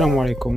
السلام عليكم.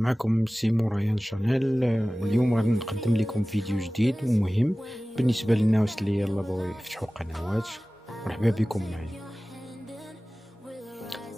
معكم c'est ريان Channel. اليوم غادي نقدم لكم فيديو جديد ومهم بالنسبة للناس اللي يلا بغاو يفتحوا قنوات. مرحبا بكم معي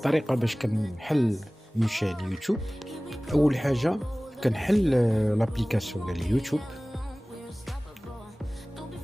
طريقة باش كنحل ma chaîne يوتيوب أول حاجة كنحل l'application ديال اليوتيوب.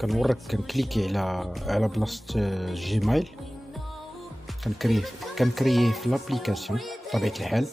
كنورك كنكليكي على على بلاصة جيميل كنكريه كنكريه في l'application بطبيعة الحال.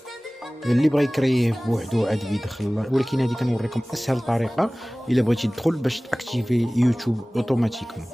اللي بغى يكريه بوحدو عاد بيدخل. ولكن هذه كنوريكم أسهل طريقة إلا بغيتي تدخل باش تأكتيفي يوتيوب automatiquement.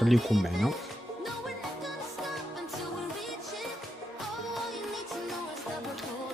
خليكم معنا.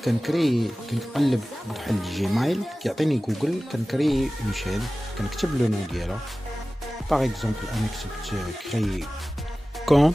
كنكري كنقلب بحال جيميل كيعطيني جوجل كنكري ميشيل كنكتب le nom ديالها par exemple أنا كتبت créer compte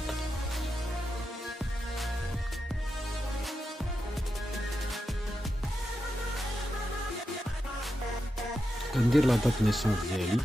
كندير la date naissance ديالي.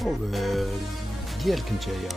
أو ديالك نتايا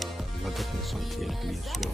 la date naissance ديالك bien sûr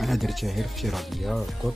أنا درتها غير افتراضيه هكاك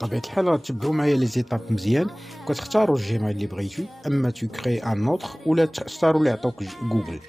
بطبيعة الحال غتبعو معايا les étapes مزيان. كتختاروا الجيميل اللي بغيتو أما tu crées un autre ولا تختاروا اللي عطوك جوجل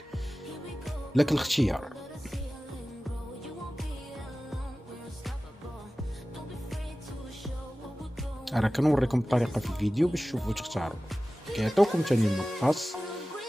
لك الاختيار. أنا كنوريكم الطريقة في الفيديو باش تشوفوا تختاروا. كيعطيوكم ثاني mot de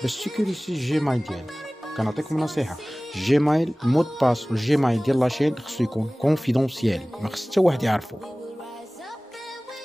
passe sécurité الجيميل ديالك. كنعطيكم نصيحة. جيميل mot de passe والجيميل ديال la chaîne خصو يكون confidentiel ما خص حتى واحد يعرفو.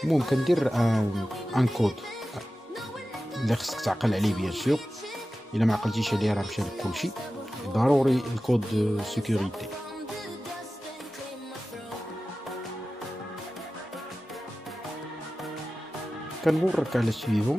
المهم كندير un, un code اللي خصك تعقل عليه bien sûr. إلا ما عقلتيش عليه راه مشى لك كلشي. ضروري ال code sécurité كنورك على souvent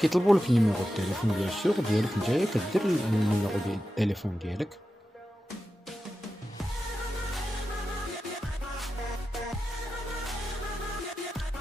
كيطلبوا لك numéro التليفون bien sûr ديالك نتايا كدير ال numéro ديال التليفون ديالك.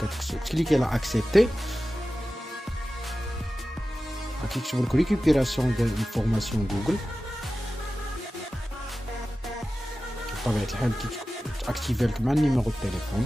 كتكليكي على accepter كيكتب لك récupération ديال information جوجل بطبيعة الحال كيت activé لك مع numéro التليفون.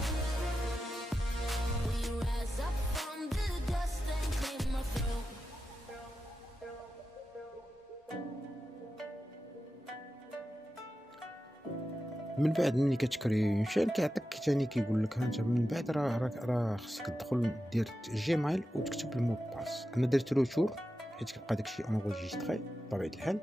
من بعد ملي كت créer ma chaîne كيعطيك ثاني كيقول لك أنت من بعد راه راه خصك تدخل دير جيميل وتكتب ال mot de passe. أنا درت retour حيت كيبقى داكشي enregistré بطبيعة الحال.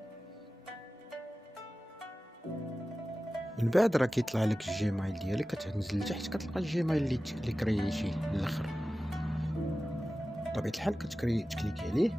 من بعد راه كيطلع لك الجيميل ديالك كتنزل لتحت كتلقى الجيميل اللي اللي créé تي الآخر بطبيعة الحال كت créer تكليكي عليه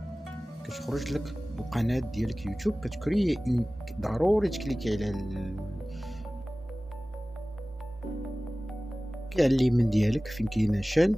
كتخرج لك القناة ديالك يوتيوب كت créer ضروري تكليكي على على اليمين ديالك فين كاينة chaîne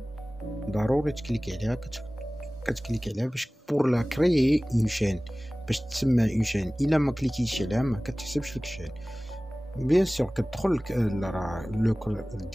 ضروري تكليكي عليها كتكليكي عليها باش pour la créer une chaîne باش تسمى une chaîne. إلا ما كليكيتش عليها ما كتحسبش لك chaîne. bien sûr كتدخل راه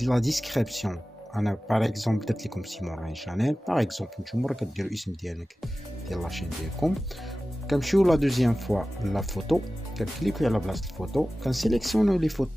la description أنا par exemple درت لكم سيمون channel par exemple نتوما راه كديروا اسم ديالك ديال la chaîne ديالكم. كنمشيو la deuxième fois la photo كنكليكيو على بلاصة ال photo كن sélectionner و les photos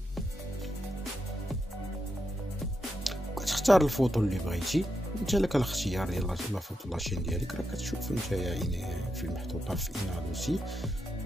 كتختار الفوطو اللي بغيتي. انت لك الاختيار ديال la photo la chaîne ديالك. راه كتشوف نتايا يعني في محطوطه في انال aussi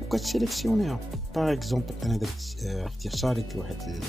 وكت sélectionner ها. par exemple أنا درت اختصاريت لواحد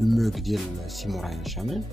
الموك ديال سيموراين channel.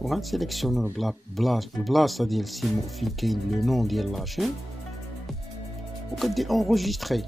وغن sélectionner بلا بلا البلاصة ديال سيمو فين كاين le nom ديال la chaîne. وكدير enregistrer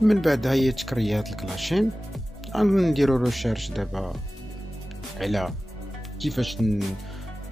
من بعد هي ت créé ات لك la chaîne غنديرو recherche دابا على كيفاش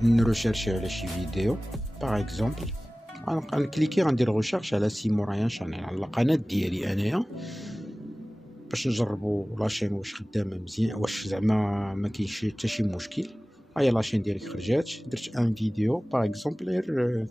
ن rechercher على شي فيديو. par exemple غنكليكي غندير recherche على سيمو channel على القناة ديالي أنايا. باش نجربو la chaîne واش خدامة مزيان واش زعما ما كاينش حتى شي مشكل. هيا la chaîne ديالك خرجات. درت une vidéo par exemple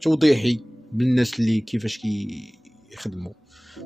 توضيحي بالناس اللي كيفاش كي يخدموا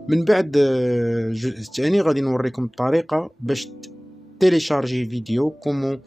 من بعد الجزء الثاني غادي نوريكم الطريقة باش télécharger vidéo comment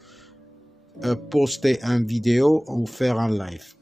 poster une vidéo ou faire un live.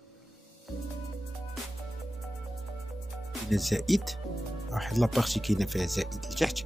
زائد واحد la partie كاينة فيها زائد لتحت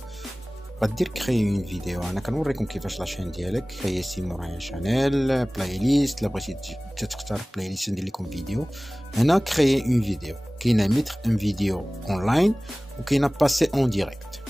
غدير créer une vidéo أنا كنوريكم كيفاش la chaîne ديالك créer سي مورايا channel playlist لا بغيتي تختار playlist ندير لكم فيديو هنا créer une vidéo كاينة mettre une vidéo en ligne وكاينه passer en direct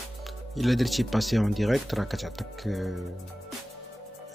الا درتي passer en direct راه كتعطيك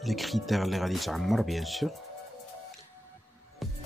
les critères اللي غادي تعمر bien sûr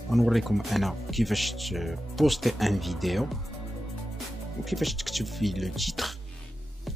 غنوريكم أنا كيفاش poster une vidéo وكيفاش تكتب فيه le titre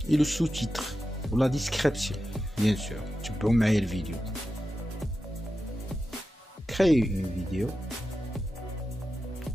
et le sous-titre و la description bien sûr تبعوا معايا الفيديو créer une vidéo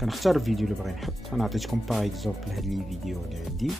كنختار الفيديو اللي باغي نحط أنا عطيتكم par exemple هاد les vidéos اللي عندي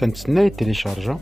كنتسنى يت télécharger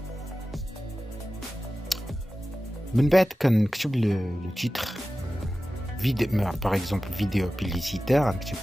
من بعد كنكتب le titre vidéo par exemple vidéo publicitaire غنكتب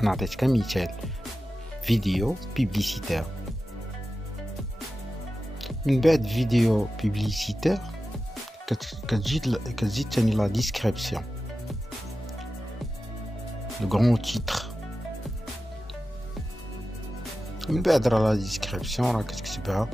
أنا عطيتك مثال vidéo publicitaire من بعد vidéo publicitaire كتزيد كتزيد تاني la description le grand titre من بعد راه la description راه كتكتبها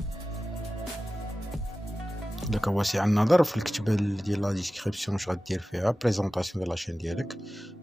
داك واسع النظر في الكتابه ديال la description واش غدير فيها présentation ديال la chaîne ديالك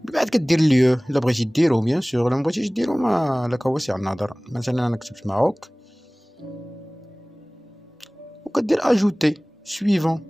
من بعد كدير lieu الا بغيتي ديرو bien sûr الا مبغيتيش ديرو ما لك واسع النظر مثلا أنا كتبت معوك وكدير ajouter. souvent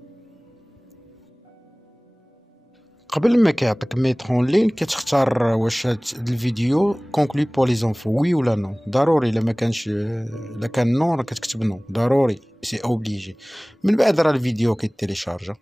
قبل ما كيعطيك mettre en ligne كتختار واش هاد الفيديو conçu pour les enfants oui ولا non ضروري إلا ما كانش إلا كان non راه كتكتب non ضروري. c'est obligé من بعد راه الفيديو كيت télécharger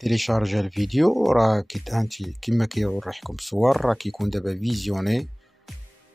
télécharger الفيديو راه كيت انتي كيما كيوريكم الصور راه كيكون دابا visionner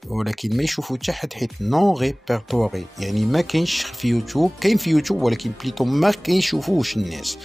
ولكن ما يشوفو حتى حد حيت non répertorié يعني ما كاينش في يوتيوب. كاين في يوتيوب ولكن plutôt ما كيشوفوش الناس.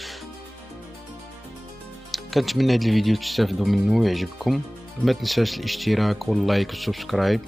كنتمنى هذا الفيديو تستافدوا منه ويعجبكم ما تنساش الاشتراك وال like وال subscribe.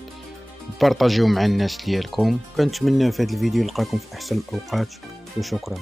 بارطاجيو مع الناس ديالكم. كنتمنى في هذا الفيديو نلقاكم في أحسن الأوقات. وشكرا.